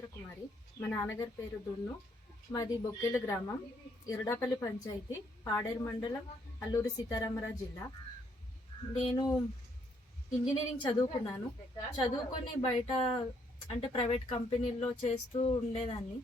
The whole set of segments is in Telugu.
చిత్రకుమారి. మా నాన్నగారి పేరు దున్ను. మాది బొక్కెల గ్రామం. ఇరడాపల్లి పంచాయతీ పాడేరు మండలం అల్లూరి సీతారామరాజు జిల్లా. నేను ఇంజనీరింగ్ చదువుకున్నాను. చదువుకొని బయట అంటే ప్రైవేట్ కంపెనీల్లో చేస్తూ ఉండేదాన్ని.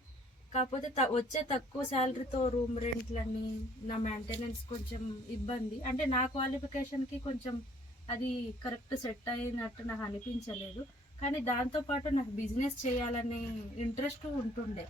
కాకపోతే త- వచ్చే తక్కువ శాలరీతో రూమ్ రెంట్లని నా మెయింటెనెన్స్ కొంచెం ఇబ్బంది. అంటే నా క్వాలిఫికేషన్కి కొంచెం అది కరెక్ట్ సెట్ అయినట్టు నాకు అనిపించలేదు. కానీ దాంతోపాటు నాకు బిజినెస్ చేయాలనే ఇంట్రెస్ట్ ఉంటుండే.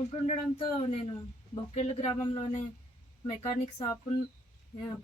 ఉంటుండడంతో నేను బొక్కెళ్ళు గ్రామంలోనే మెకానిక్ షాపు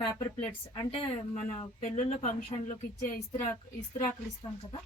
పేపర్ ప్లేట్స్ అంటే మన పెళ్ళిళ్ళ ఫంక్షన్లోకి ఇచ్చే ఇస్త్రా ఇస్త్రాకులు ఇస్తాం కదా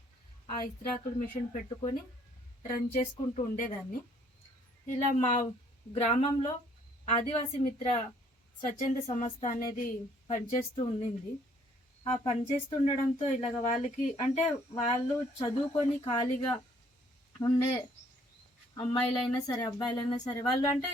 ఆ ఇస్త్రాకుల మిషన్ పెట్టుకొని రన్ చేసుకుంటూ ఉండేదాన్ని. ఇలా మా గ్రామంలో ఆదివాసీ మిత్ర స్వచ్ఛంద సంస్థ అనేది పనిచేస్తూ ఉండింది. ఆ పని చేస్తుండడంతో ఇలాగ వాళ్ళకి అంటే వాళ్ళు చదువుకొని ఖాళీగా ఉండే అమ్మాయిలైనా సరే అబ్బాయిలైనా సరే వాళ్ళు అంటే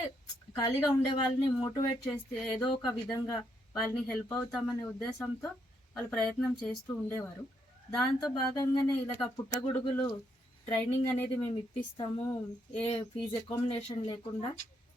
ఖాళీగా ఉండే వాళ్ళని మోటివేట్ చేస్తే ఏదో ఒక విధంగా వాళ్ళని హెల్ప్ అవుతామనే ఉద్దేశంతో వాళ్ళు ప్రయత్నం చేస్తూ ఉండేవారు. దాంతో భాగంగానే ఇలాగ పుట్టగొడుగులు ట్రైనింగ్ అనేది మేము ఇప్పిస్తాము. ఏ ఫీజు అకామిడేషన్ లేకుండా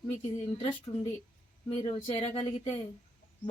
మీకు ఇది ఇంట్రెస్ట్ ఉండి మీరు చేరగలిగితే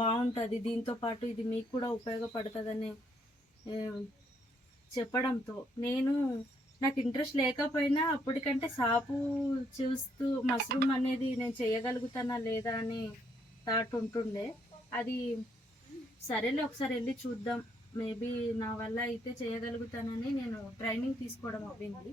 బాగుంటుంది. దీంతో పాటు ఇది మీకు కూడా ఉపయోగపడుతుందని చెప్పడంతో. నేను నాకు ఇంట్రెస్ట్ లేకపోయినా అప్పటికంటే సాపు చూస్తూ మష్రూమ్ అనేది నేను చేయగలుగుతానా లేదా అని థాట్ ఉంటుండే. అది సరేలే ఒకసారి వెళ్ళి చూద్దాం. మేబీ నా వల్ల అయితే చేయగలుగుతానని నేను ట్రైనింగ్ తీసుకోవడం అవ్వింది.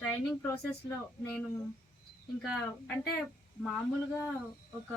ట్రైనింగ్ ప్రాసెస్లో నేను ఇంకా అంటే మామూలుగా ఒక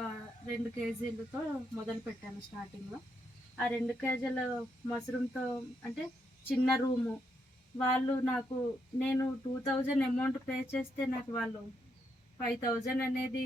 రెండు కేజీలతో మొదలు పెట్టాను స్టార్టింగ్లో. ఆ రెండు కేజీల మష్రూమ్తో అంటే చిన్న రూము. వాళ్ళు నాకు నేను టూ థౌజండ్ అమౌంట్ పే చేస్తే నాకు వాళ్ళు ఫైవ్ థౌజండ్ అనేది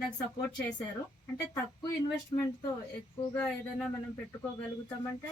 నాకు సపోర్ట్ చేశారు. అంటే తక్కువ ఇన్వెస్ట్మెంట్తో ఎక్కువగా ఏదైనా మనం పెట్టుకోగలుగుతామంటే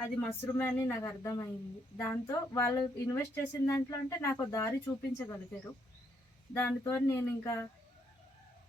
అది మష్రూమ్ అని నాకు అర్థమైంది. దాంతో వాళ్ళు ఇన్వెస్ట్ చేసిన దాంట్లో అంటే నాకు దారి చూపించగలిగారు. దానితో నేను ఇంకా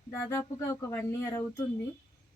దాదాపుగా ఒక వన్ ఇయర్ అవుతుంది.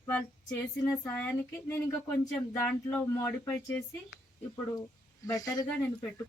వాళ్ళు చేసిన సాయానికి నేను ఇంకా కొంచెం దాంట్లో మోడిఫై చేసి ఇప్పుడు బెటర్గా నేను పెట్టు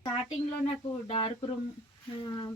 స్టార్టింగ్లో నాకు డార్క్ రూమ్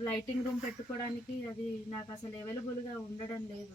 లైటింగ్ రూమ్ పెట్టుకోవడానికి అది నాకు అసలు అవైలబుల్గా ఉండడం లేదు.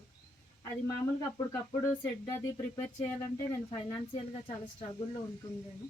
అది మామూలుగా అప్పటికప్పుడు సెడ్ అది ప్రిపేర్ చేయాలంటే నేను ఫైనాన్షియల్గా చాలా స్ట్రగుల్లో ఉంటుండేను.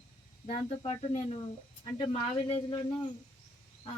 దాంతోపాటు నేను అంటే మా విలేజ్లోనే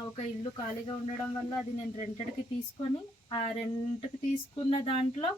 ఒక ఇల్లు ఖాళీగా ఉండడం వల్ల అది నేను రెంటెడ్కి తీసుకొని ఆ రెంట్కి తీసుకున్న దాంట్లో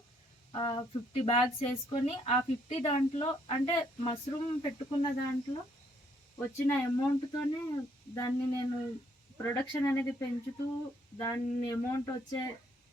ఫిఫ్టీ బ్యాగ్స్ వేసుకొని ఆ ఫిఫ్టీ దాంట్లో అంటే మష్రూమ్ పెట్టుకున్న దాంట్లో వచ్చిన అమౌంట్తోనే దాన్ని నేను ప్రొడక్షన్ అనేది పెంచుతూ దాన్ని అమౌంట్ వచ్చే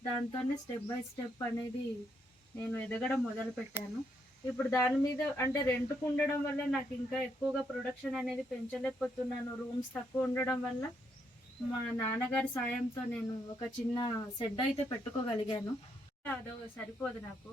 దాంతోనే స్టెప్ బై స్టెప్ అనేది నేను ఎదగడం మొదలు పెట్టాను. ఇప్పుడు దాని మీద అంటే రెంట్కు ఉండడం వల్ల నాకు ఇంకా ఎక్కువగా ప్రొడక్షన్ అనేది పెంచలేకపోతున్నాను. రూమ్స్ తక్కువ ఉండడం వల్ల మా నాన్నగారి సాయంతో నేను ఒక చిన్న షెడ్ అయితే పెట్టుకోగలిగాను. అదో సరిపోదు నాకు.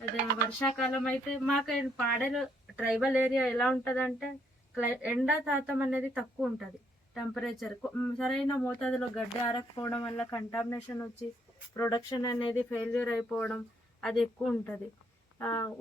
అదే వర్షాకాలం అయితే మాకు పాడేరు ట్రైబల్ ఏరియా ఎలా ఉంటుందంటే క్లై ఎండా తాతం అనేది తక్కువ ఉంటుంది. టెంపరేచర్ సరైన మోతాదులో గడ్డి ఆరకపోవడం వల్ల కంటామినేషన్ వచ్చి ప్రొడక్షన్ అనేది ఫెయిల్యూర్ అయిపోవడం అది ఎక్కువ ఉంటుంది.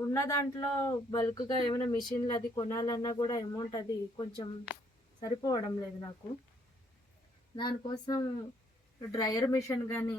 ఉన్న దాంట్లో బల్క్గా ఏమైనా మిషన్లు అది కొనాలన్నా కూడా అమౌంట్ అది కొంచెం సరిపోవడం లేదు నాకు. దానికోసం డ్రయర్ మిషన్ కానీ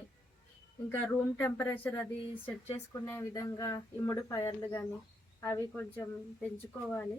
ఇంకా రూమ్ టెంపరేచర్ అది సెట్ చేసుకునే విధంగా ఇముడు ఫైర్లు కానీ అవి కొంచెం పెంచుకోవాలి.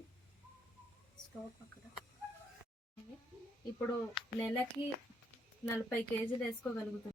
స్టవ్ అక్కడ. ఇప్పుడు నెలకి నలభై కేజీలు వేసుకోగలుగుతాం